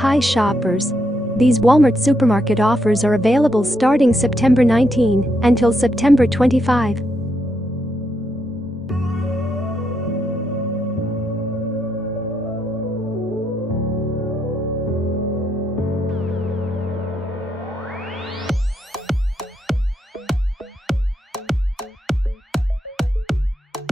Hi shoppers. These Walmart supermarket offers are available starting September 19 until September 25.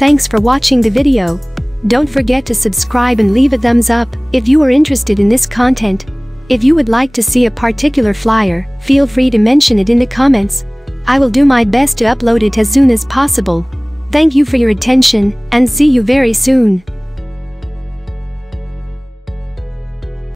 Thanks for watching the video. Don't forget to subscribe and leave a thumbs up if you are interested in this content. If you would like to see a particular flyer, feel free to mention it in the comments. I will do my best to upload it as soon as possible. Thank you for your attention and see you very soon.